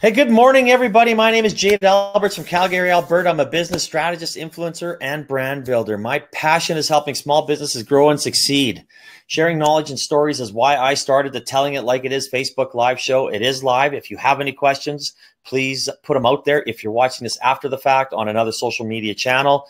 Hey, good morning, everybody. My name is Jade Alberts from Calgary, Alberta. I'm a business strategist, influencer, and brand builder. My passion is helping small businesses grow and succeed. Sharing knowledge and stories is why I started the Telling It Like It Is Facebook live show. It is live. If you have any questions, please put them out there. If you're watching this after the fact on another social media channel,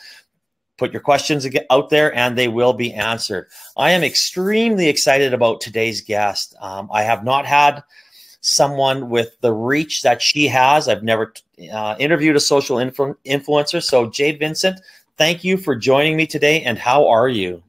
put your questions out there and they will be answered. I am extremely excited about today's guest. Um, I have not had someone with the reach that she has. I've never uh, interviewed a social influ- influencer. So, Jayde Vincent, thank you for joining me today. And how are you?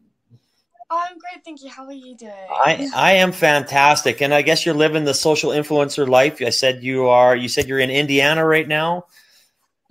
I'm great, thank you. How are you doing? I, I am fantastic, and I guess you're living the social influencer life. I said you are. You said you're in Indiana right now.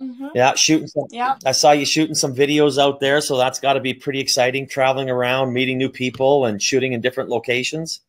Mm-hmm. Yeah, shooting some. Yeah, I saw you shooting some videos out there, so that's got to be pretty exciting. Traveling around, meeting new people, and shooting in different locations.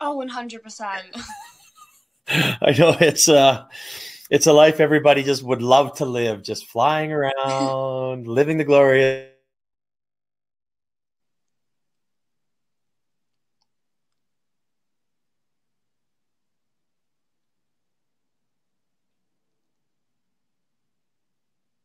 Oh, one hundred percent. I know it's uh it's a life everybody just would love to live, just flying around, living the glory.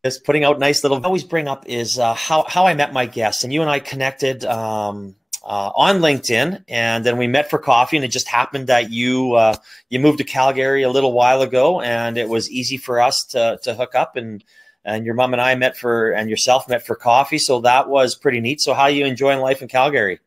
Is putting out nice little. I always bring up is uh, how how I met my guests, and you and I connected um, uh, on LinkedIn, and then we met for coffee. And it just happened that you uh, you moved to Calgary a little while ago, and it was easy for us to to hook up. and And your mom and I met for, and yourself met for coffee. So that was pretty neat. So how you enjoying life in Calgary?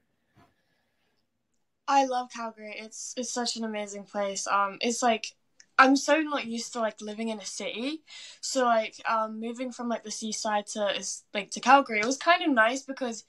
I love Calgary. It's it's such an amazing place. Um, it's like I'm so not used to like living in a city, so like um moving from like the seaside to is like to Calgary, it was kind of nice because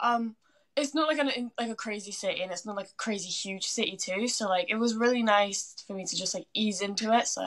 um it's not like an like a crazy city and it's not like a crazy huge city too so like it was really nice for me to just like ease into it so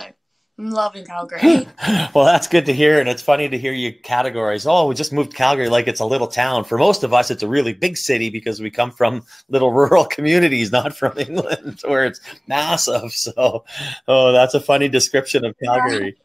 I'm loving Calgary. well, that's good to hear. And it's funny to hear you categorize, oh, we just moved Calgary like it's a little town. For most of us, it's a really big city because we come from little rural communities, not from England where it's massive. So, oh, that's a funny description of Calgary.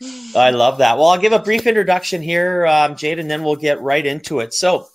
Yeah. I love that. Well, I'll give a brief introduction here, um, Jayde, and then we'll get right into it. So,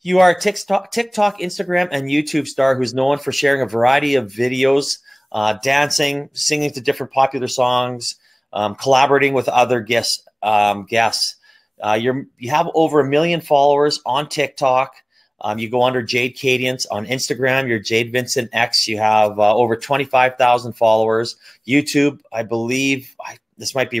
you are a TikTok, TikTok, Instagram, and YouTube star who's known for sharing a variety of videos, uh, dancing, singing to different popular songs, um, collaborating with other guests. Um, guests. Uh, you have over a million followers on TikTok. Um, you go under Jayde Cadence on Instagram. You're Jayde Vincent X. You have uh, over 25,000 followers. YouTube, I believe, I, this might be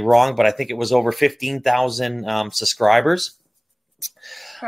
wrong, but I think it was over 15,000 um,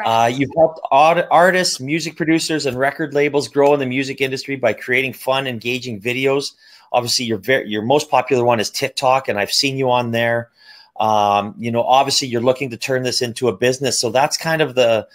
subscribers. Uh, you've helped artists, music producers, and record labels grow in the music industry by creating fun, engaging videos. Obviously, your your most popular one is TikTok, and I've seen you on there. Um, you know, obviously, you're looking to turn this into a business, so that's kind of the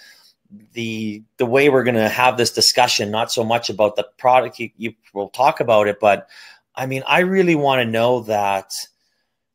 the the way we're going to have this discussion. Not so much about the product; you, you will talk about it, but I mean, I really want to know that.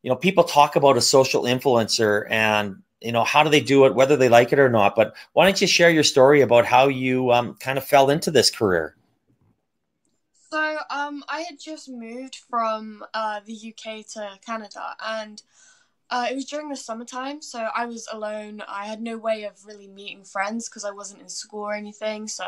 You know, people talk about a social influencer, and you know how do they do it whether they like it or not but why don't you share your story about how you um, kind of fell into this career? So um, i had just moved from uh, the uk to canada and uh, it was during the summertime so i was alone. I had no way of really meeting friends because i wasn't in school or anything so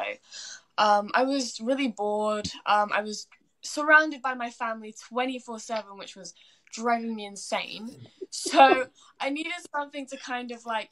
um, i was really bored. Um, i was surrounded by my family 24 7 which was driving me insane. So I needed something to kind of like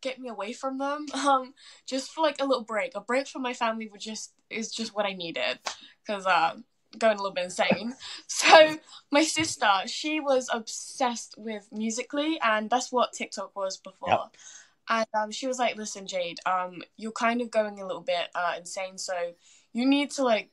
get me away from them. Um, just for like a little break. A break from my family would just is just what I needed because uh, going a little bit insane. So my sister, she was obsessed with Musical.ly, and that's what TikTok was before. Yep. And um, she was like, "Listen, Jayde, um, you're kind of going a little bit uh, insane, so you need to like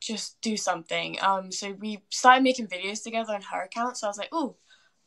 just do something. Um, so we started making videos together on her account. So I was like, oh,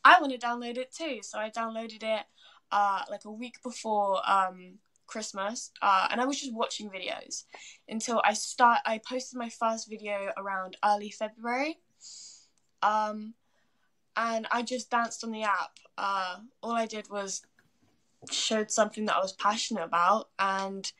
I want to download it too. So I downloaded it uh, like a week before um, Christmas, uh, and I was just watching videos until I start. I posted my first video around early February, um, and I just danced on the app. Uh, all I did was showed something that I was passionate about, and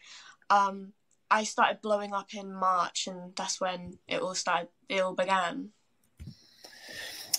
um, I started blowing up in March, and that's when it all started. It all began.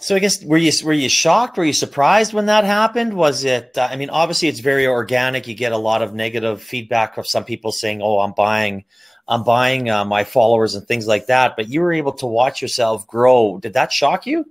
So I guess were you were you shocked? Were you surprised when that happened? Was it? Uh, I mean, obviously it's very organic. You get a lot of negative feedback of some people saying, "Oh, I'm buying I'm buying uh, my followers and things like that. But you were able to watch yourself grow. Did that shock you?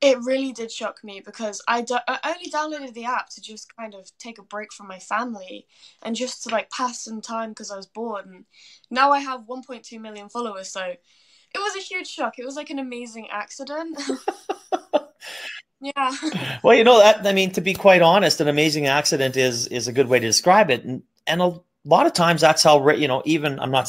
It really did shock me because I, do- I only downloaded the app to just kind of take a break from my family and just to like pass some time because I was bored. And now I have 1.2 million followers, so it was a huge shock. It was like an amazing accident. yeah. Well, you know that I mean to be quite honest, an amazing accident is is a good way to describe it, and and a lot of times that's how you know even i'm not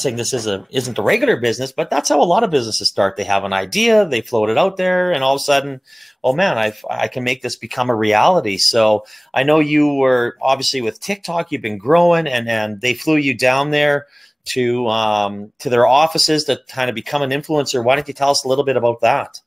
saying this is a isn't a regular business but that's how a lot of businesses start. They have an idea they float it out there and all of a sudden oh man i i can make this become a reality. So i know you were obviously with tiktok you've been growing and and they flew you down there to um to their offices to kind of become an influencer. Why don't you tell us a little bit about that?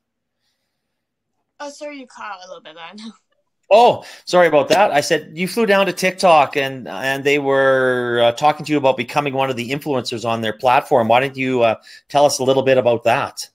Oh sorry you caught a little bit then Oh, sorry about that. I said you flew down to TikTok and and they were uh, talking to you about becoming one of the influencers on their platform. Why don't you uh, tell us a little bit about that?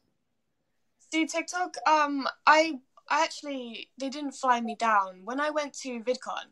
See TikTok. Um, I I actually they didn't fly me down when I went to VidCon.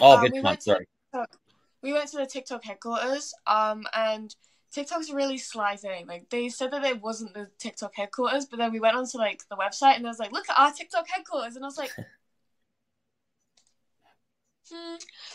Oh, um, VidCon. We sorry. TikTok, we went to the TikTok headquarters. Um, and TikTok's a really sly thing. Like they said that it wasn't the TikTok headquarters, but then we went onto like the website and I was like, look at our TikTok headquarters, and I was like.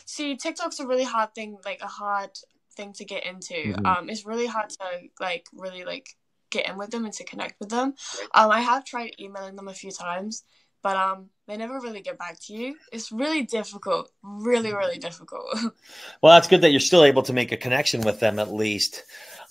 See, TikTok's a really hard thing, like a hard thing to get into. Mm-hmm. Um, it's really hard to like really like get in with them and to connect with them. Um, I have tried emailing them a few times, but um, they never really get back to you. It's really difficult, really, really difficult. well, that's good that you're still able to make a connection with them at least.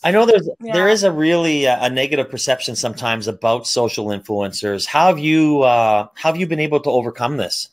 I know there's yeah. there is a really uh, a negative perception sometimes about social influencers. How have you uh, how have you been able to overcome this?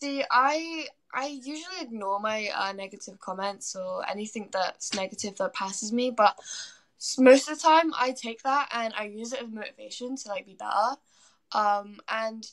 See, I I usually ignore my uh, negative comments or anything that's negative that passes me, but most of the time I take that and I use it as motivation to like be better. Um, and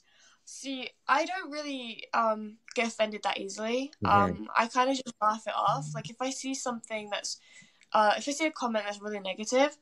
see, I don't really um get offended that easily. Mm-hmm. Um, I kind of just laugh it off. Like if I see something that's, uh, if I see a comment that's really negative,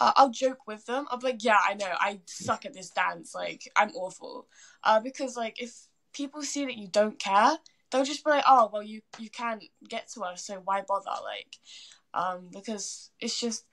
uh, I'll joke with them. I'll be like, "Yeah, I know, I suck at this dance. Like, I'm awful." Uh, because like if people see that you don't care, they'll just be like, "Oh, well, you you can't get to us, so why bother?" Like, um, because it's just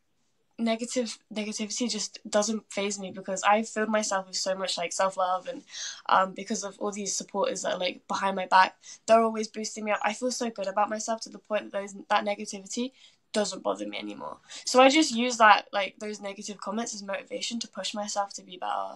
negative negativity just doesn't phase me because I filled myself with so much like self love and um because of all these supporters that are like behind my back, they're always boosting me up. I feel so good about myself to the point that those that negativity doesn't bother me anymore. So I just use that like those negative comments as motivation to push myself to be better.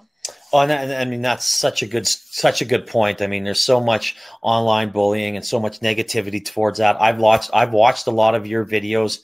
Oh, and, and I mean that's such a good such a good point. I mean, there's so much online bullying and so much negativity towards that. I've watched I've watched a lot of your videos,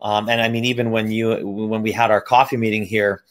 um, and I mean even when you when we had our coffee meeting here.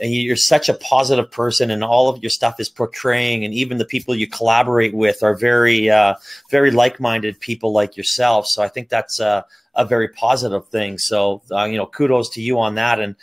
And you're such a positive person, and all of your stuff is portraying, and even the people you collaborate with are very, uh, very like-minded people like yourself. So I think that's uh, a very positive thing. So uh, you know, kudos to you on that. And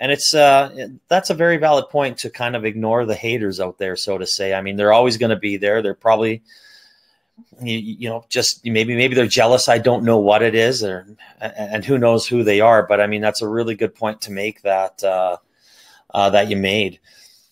and it's uh, that's a very valid point to kind of ignore the haters out there, so to say. I mean, they're always going to be there. They're probably you, you, know just maybe maybe they're jealous i don't know what it is or and who knows who they are but i mean that's a really good point to make that uh, that you made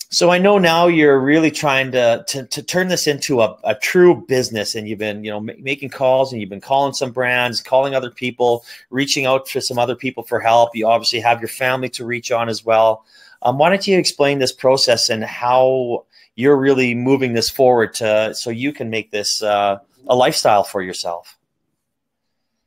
so I know now you're really trying to to, to turn this into a, a true business, and you've been you know making calls, and you've been calling some brands, calling other people, reaching out to some other people for help. You obviously have your family to reach on as well. Um, why don't you explain this process and how you're really moving this forward to so you can make this uh, a lifestyle for yourself?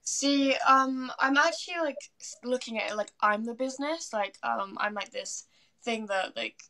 See, um, I'm actually like looking at it like I'm the business, like um, I'm like this thing that like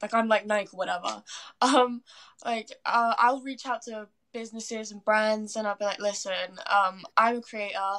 like I'm like Nike, whatever. Um, like uh, I'll reach out to businesses and brands, and I'll be like, listen, um, I'm a creator.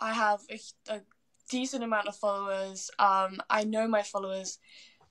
I have a, a decent amount of followers. Um, I know my followers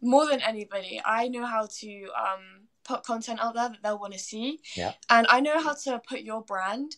more than anybody. I know how to um put content out there that they'll want to see. Yeah. And I know how to put your brand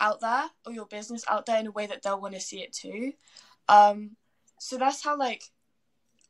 out there or your business out there in a way that they'll want to see it too. Um, so that's how like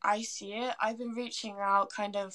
I see it. I've been reaching out, kind of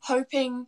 hoping,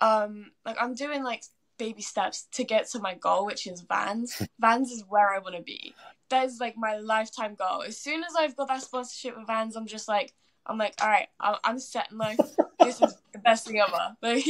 um, like I'm doing like baby steps to get to my goal, which is Vans. Vans is where I want to be. That is like my lifetime goal. As soon as I've got that sponsorship with Vans, I'm just like, I'm like, all right, I'm set. And Like, this is the best thing ever. Like,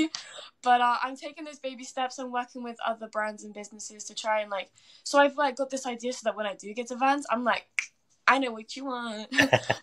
but uh, I'm taking those baby steps. I'm working with other brands and businesses to try and like. So I've like got this idea so that when I do get to Vans, I'm like, I know what you want.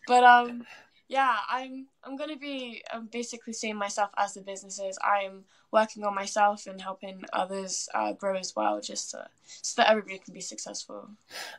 but um, yeah, I'm I'm gonna be um, basically seeing myself as the businesses. I'm working on myself and helping others uh, grow as well, just to, so that everybody can be successful.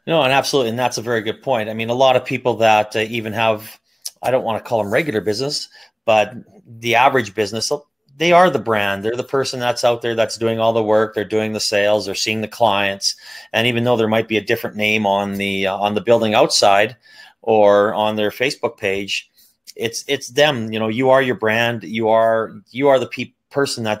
No, and absolutely, and that's a very good point. I mean, a lot of people that uh, even have, I don't want to call them regular business, but the average business, they are the brand. They're the person that's out there that's doing all the work. They're doing the sales. They're seeing the clients. And even though there might be a different name on the uh, on the building outside or on their Facebook page, it's it's them. You know, you are your brand. You are you are the pe- person that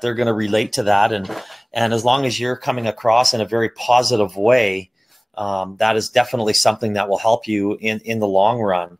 they're going to relate to that. And and as long as you're coming across in a very positive way, um, that is definitely something that will help you in in the long run.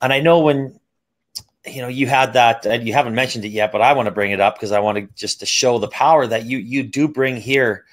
And I know when you know you had that and you haven't mentioned it yet but i want to bring it up because i want to just to show the power that you you do bring here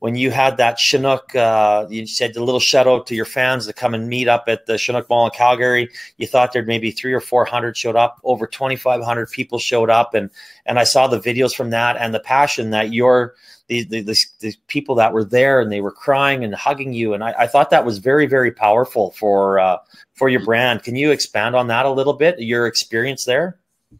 when you had that chinook uh, you said a little shout out to your fans to come and meet up at the chinook mall in calgary you thought there'd maybe three or four hundred showed up over 2500 people showed up and and i saw the videos from that and the passion that your these, these, these people that were there and they were crying and hugging you. And I, I thought that was very, very powerful for, uh, for your brand. Can you expand on that a little bit? Your experience there?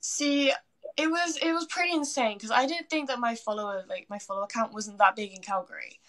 See, it was it was pretty insane because I didn't think that my follower like my follower count wasn't that big in Calgary.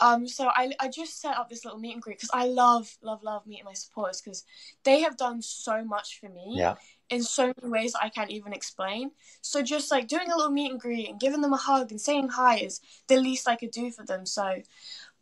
Um, so I, I just set up this little meet and greet because I love love love meeting my supporters because they have done so much for me. Yeah in so many ways I can't even explain. So just like doing a little meet and greet and giving them a hug and saying hi is the least I could do for them. So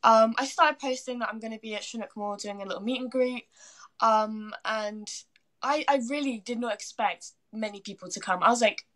um, I started posting that I'm going to be at Chinook Mall doing a little meet and greet. Um, and I, I really did not expect many people to come. I was like,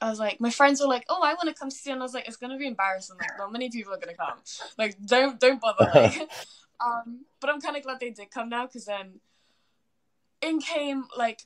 I was like, my friends were like, "Oh, I want to come see," and I was like, "It's gonna be embarrassing. Like, not many people are gonna come. Like, don't don't bother." Like, um, but I'm kind of glad they did come now because then in came like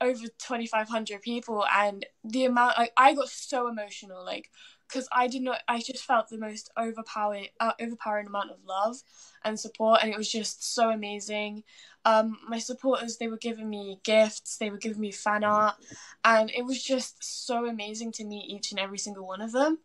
over 2500 people and the amount like i got so emotional like because i did not i just felt the most overpowering uh, overpowering amount of love and support and it was just so amazing. Um my supporters they were giving me gifts they were giving me fan art and it was just so amazing to meet each and every single one of them.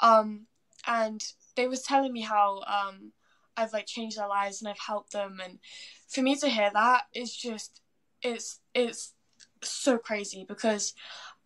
Um and they was telling me how um i've like changed their lives and i've helped them and for me to hear that is just it's it's so crazy because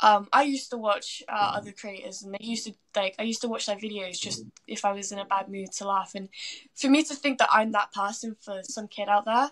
um, I used to watch uh, other creators and they used to like I used to watch their videos just if I was in a bad mood to laugh and for me to think that I'm that person for some kid out there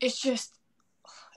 it's just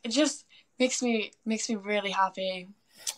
it just makes me makes me really happy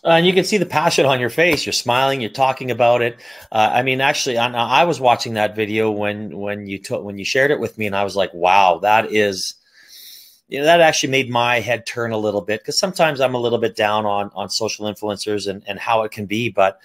uh, and you can see the passion on your face. You're smiling. You're talking about it. Uh, I mean, actually, I, I, was watching that video when when you took when you shared it with me, and I was like, "Wow, that is you know that actually made my head turn a little bit because sometimes I'm a little bit down on on social influencers and and how it can be. But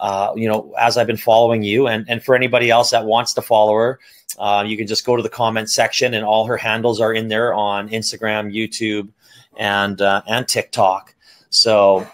uh, you know, as I've been following you, and and for anybody else that wants to follow her, uh, you can just go to the comment section, and all her handles are in there on Instagram, YouTube, and uh, and TikTok. So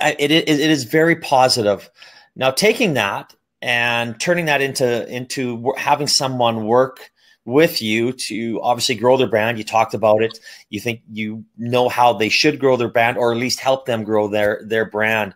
I, it, it is very positive. Now taking that and turning that into into having someone work with you to obviously grow their brand. You talked about it. You think you know how they should grow their brand, or at least help them grow their their brand.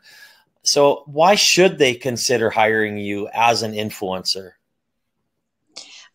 So why should they consider hiring you as an influencer?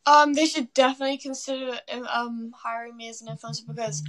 Um, they should definitely consider um hiring me as an influencer because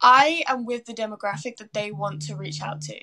I am with the demographic that they want to reach out to.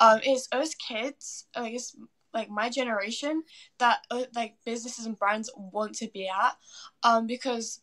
Um, it's us kids. I guess like my generation that uh, like businesses and brands want to be at um because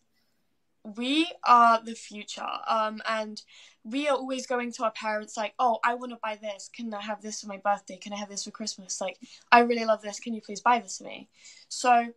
we are the future um and we are always going to our parents like oh i want to buy this. Can i have this for my birthday? Can i have this for christmas? Like i really love this. Can you please buy this for me? So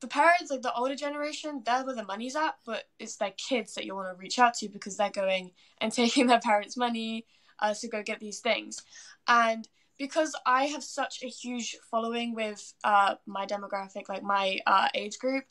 the parents like the older generation they're where the money's at but it's their kids that you want to reach out to because they're going and taking their parents money uh, to go get these things. And because I have such a huge following with uh, my demographic, like my uh, age group,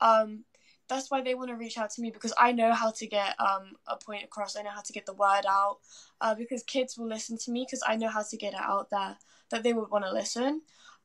um, that's why they want to reach out to me because I know how to get um, a point across. I know how to get the word out uh, because kids will listen to me because I know how to get it out there that they would want to listen.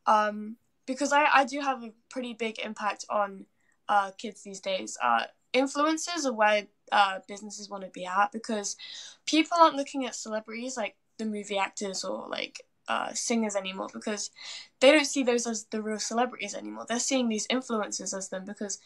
Um, because I, I do have a pretty big impact on uh, kids these days. Uh, influencers are where uh, businesses want to be at because people aren't looking at celebrities like the movie actors or like uh, singers anymore because they don't see those as the real celebrities anymore. They're seeing these influencers as them because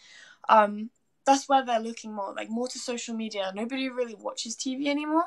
um, that's where they're looking more, like more to social media. Nobody really watches TV anymore,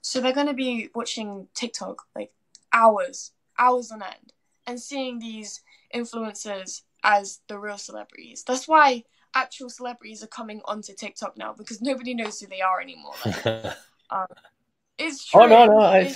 so they're going to be watching TikTok like hours, hours on end, and seeing these influencers as the real celebrities. That's why actual celebrities are coming onto TikTok now because nobody knows who they are anymore. Like, um, it's true. Oh no, no, I,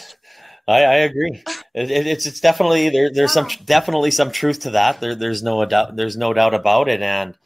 I, I agree. it, it, it's it's definitely there. There's some definitely some truth to that. There, there's no doubt. There's no doubt about it. And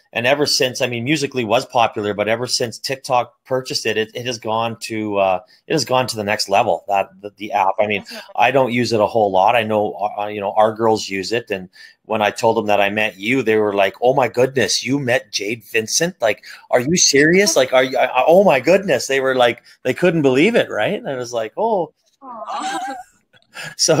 and ever since, I mean, Musical.ly was popular, but ever since TikTok purchased it, it, it has gone to uh, it has gone to the next level. That the, the app. I mean, I don't use it a whole lot. I know, uh, you know, our girls use it, and when I told them that I met you, they were like, "Oh my goodness, you met Jayde Vincent? Like, are you serious? Like, are you? I, oh my goodness!" They were like, they couldn't believe it, right? And I was like, "Oh." so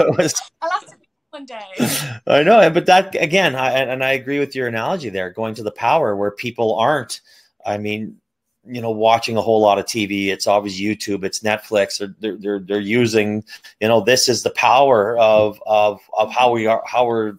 it was one day. I know, but that again, I, and I agree with your analogy there, going to the power where people aren't. I mean, you know, watching a whole lot of TV. It's always YouTube, it's Netflix. They're they're they're using, you know, this is the power of of of how we are how we're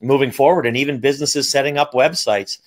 moving forward, and even businesses setting up websites.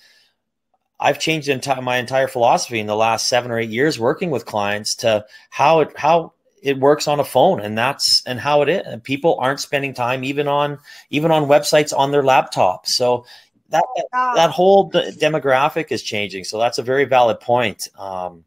I've changed my entire philosophy in the last seven or eight years working with clients to how it how it works on a phone and that's and how it is and people aren't spending time even on even on websites on their laptop so that that whole demographic is changing so that's a very valid point um,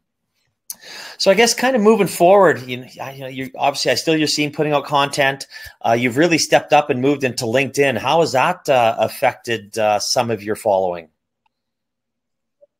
so I guess kind of moving forward, you know, you know you're obviously I still you're seeing putting out content. Uh, you've really stepped up and moved into LinkedIn. How has that uh, affected uh, some of your following?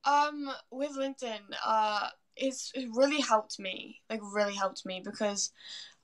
Um, with LinkedIn, uh, it's it really helped me like really helped me because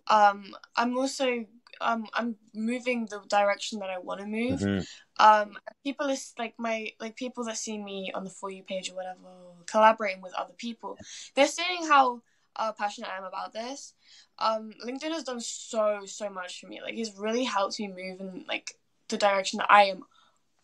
um i'm also um i'm moving the direction that i want to move. Mm-hmm. um people is like my like people that see me on the for you page or whatever collaborating with other people they're seeing how uh, passionate i am about this. Um linkedin has done so so much for me. Like it's really helped me move in like the direction that i am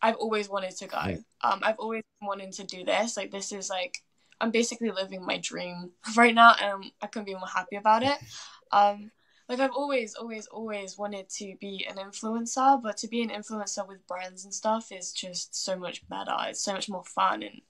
i've always wanted to go. Um i've always wanted to do this. Like this is like I'm basically living my dream right now, and I couldn't be more happy about it. Um, like I've always, always, always wanted to be an influencer, but to be an influencer with brands and stuff is just so much better. It's so much more fun, and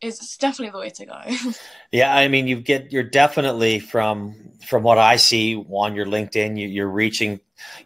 it's definitely the way to go. yeah, I mean, you get you're definitely from from what I see on your LinkedIn, you, you're reaching,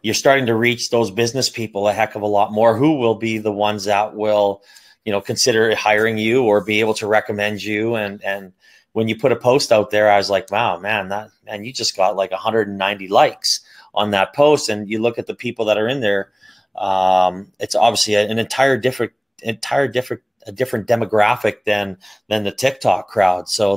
you're starting to reach those business people a heck of a lot more, who will be the ones that will you know consider hiring you or be able to recommend you. And and when you put a post out there i was like wow man that and you just got like 190 likes on that post. And you look at the people that are in there um, it's obviously an entire different entire different a different demographic than than the tiktok crowd. So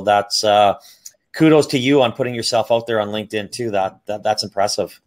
that's uh kudos to you on putting yourself out there on linkedin too. That, that that's impressive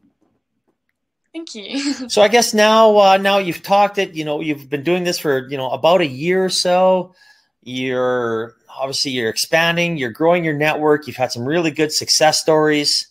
Thank you. so I guess now, uh, now you've talked it. You know, you've been doing this for you know about a year or so. You're obviously you're expanding. You're growing your network. You've had some really good success stories.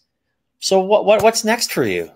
So what what what's next for you?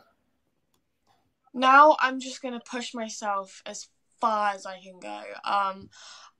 Now I'm just gonna push myself as far as I can go. Um,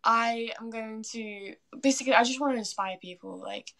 I am going to basically I just want to inspire people. Like,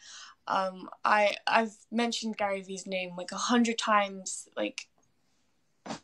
um, I I've mentioned Gary Vee's name like a hundred times. Like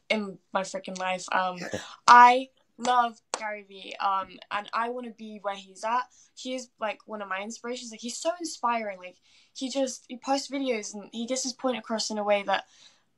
in my freaking life. Um, I love Gary Vee. Um, and I want to be where he's at. He's like one of my inspirations. Like he's so inspiring. Like he just he posts videos and he gets his point across in a way that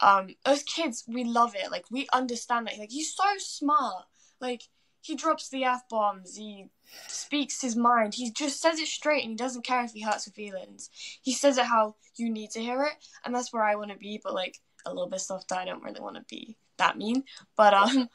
um us kids we love it. Like we understand that. Like he's so smart. Like he drops the f bombs. He speaks his mind. He just says it straight and he doesn't care if he hurts your feelings. He says it how you need to hear it, and that's where I want to be. But like a little bit soft. That I don't really want to be that mean, but um,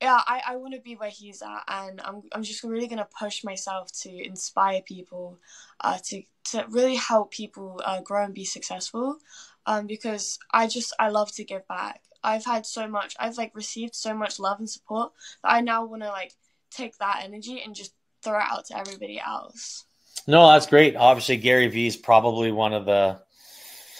yeah, I, I want to be where he's at, and I'm I'm just really gonna push myself to inspire people, uh, to to really help people uh, grow and be successful, um, because I just I love to give back. I've had so much, I've like received so much love and support that I now want to like take that energy and just throw it out to everybody else. No, that's great. Obviously, Gary Vee is probably one of the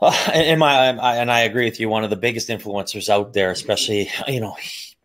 and my and I agree with you. One of the biggest influencers out there, especially you know, he,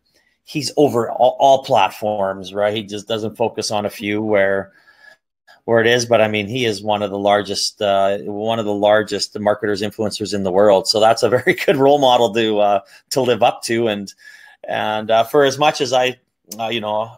he's over all, all, platforms, right? He just doesn't focus on a few where where it is. But I mean, he is one of the largest, uh, one of the largest marketers, influencers in the world. So that's a very good role model to uh, to live up to. And and uh, for as much as I, uh, you know,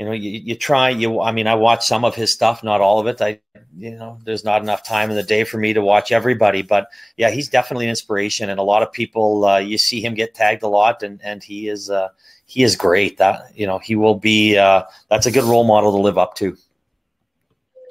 you know, you, you try, you, I mean, I watch some of his stuff, not all of it. I, you know, there's not enough time in the day for me to watch everybody, but yeah, he's definitely an inspiration. And a lot of people, uh, you see him get tagged a lot and, and he is, uh, he is great that, you know, he will be, uh, that's a good role model to live up to.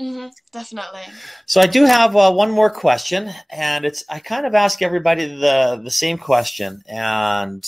Mm-hmm, definitely. So I do have uh, one more question, and it's I kind of ask everybody the the same question, and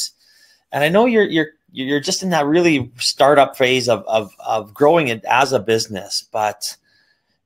and I know you're you're you're just in that really startup phase of of of growing it as a business, but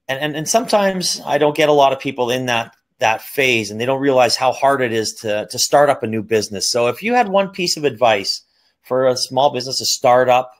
and and, and sometimes I don't get a lot of people in that that phase, and they don't realize how hard it is to to start up a new business. So if you had one piece of advice for a small business, a startup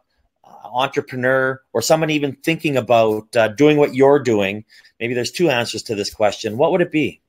entrepreneur or someone even thinking about uh, doing what you're doing, maybe there's two answers to this question. What would it be?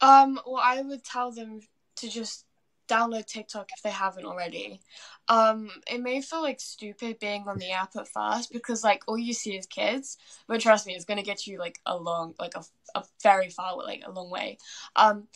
Um, well, I would tell them to just download TikTok if they haven't already. Um, it may feel like stupid being on the app at first because like all you see is kids, but trust me, it's gonna get you like a long, like a, a very far, like a long way. Um,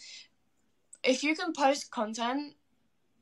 if you can post content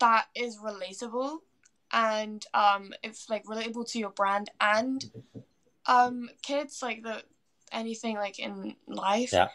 that is relatable and um, it's like relatable to your brand and um, kids like the anything like in life. Yeah.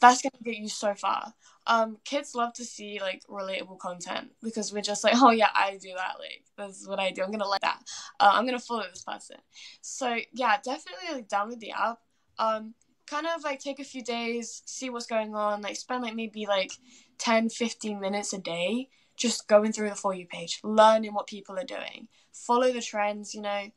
That's gonna get you so far. Um, kids love to see like relatable content because we're just like, oh yeah, I do that. Like this is what I do. I'm gonna like that. Uh, I'm gonna follow this person. So yeah, definitely like download the app. Um, kind of like take a few days, see what's going on. Like spend like maybe like 10, 15 minutes a day just going through the for you page, learning what people are doing, follow the trends, you know,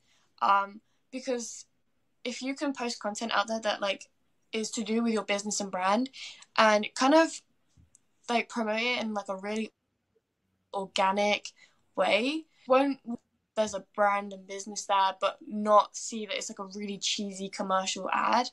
um, because if you can post content out there that like is to do with your business and brand, and kind of like promote it in like a really organic way, won't there's a brand and business there, but not see that it's like a really cheesy commercial ad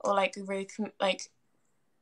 or like a really like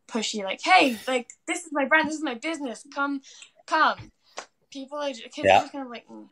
pushy like hey like this is my brand this is my business come come people are kids yeah. are just kind of like. Mm.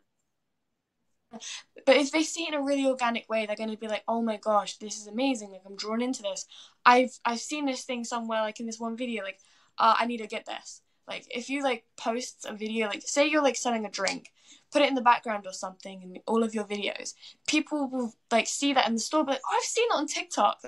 But if they see it in a really organic way, they're going to be like, "Oh my gosh, this is amazing! Like I'm drawn into this. I've I've seen this thing somewhere, like in this one video. Like, uh, I need to get this." Like if you like post a video, like say you're like selling a drink, put it in the background or something in all of your videos. People will like see that in the store, but like, "Oh, I've seen it on TikTok.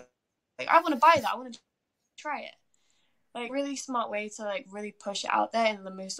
Like I want to buy that. I want to try it." Like really smart way to like really push it out there in the most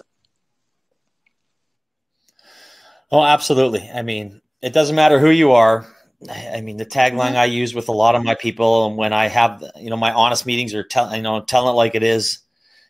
Oh, absolutely. I mean, it doesn't matter who you are. I mean, the tagline mm-hmm. I use with a lot of my people, and when I have, you know, my honest meetings or tell, you know, telling it like it is,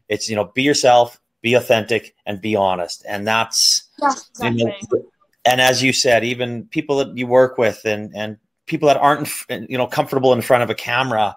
it's you know, be yourself, be authentic, and be honest, and that's, yeah, exactly. you know, and as you said, even people that you work with, and and people that aren't, you know, comfortable in front of a camera,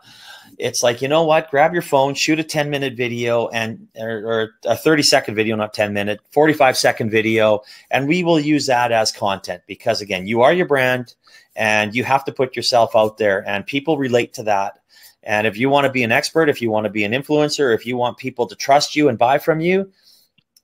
it's like you know what? Grab your phone shoot a 10 minute video and or, or, a 30 second video not 10 minute 45 second video and we will use that as content because again you are your brand and you have to put yourself out there and people relate to that. And if you want to be an expert if you want to be an influencer if you want people to trust you and buy from you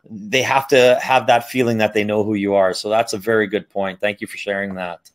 they have to have that feeling that they know who you are. So that's a very good point. Thank you for sharing that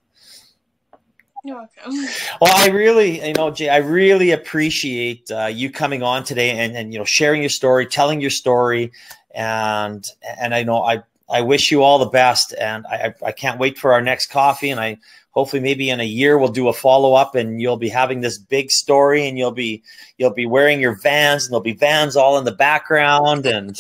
you're welcome. Well, I really, you know, Jay, I really appreciate uh, you coming on today and, and, you know, sharing your story, telling your story. And, and I know I, I wish you all the best. And I, I can't wait for our next coffee. And I hopefully maybe in a year we'll do a follow up and you'll be having this big story and you'll be, you'll be wearing your vans and there'll be vans all in the background. And,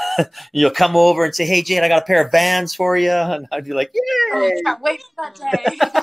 you'll come over and say, "Hey, Jade, I got a pair of Vans for you," and I'd be like, "Yeah, oh, can't wait for that day."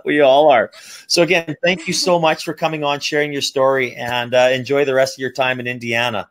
we all are. So again, thank you so much for coming on, sharing your story, and uh, enjoy the rest of your time in Indiana.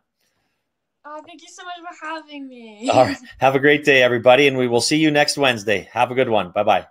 Oh, thank you so much for having me. All right. Have a great day, everybody, and we will see you next Wednesday. Have a good one. Bye bye.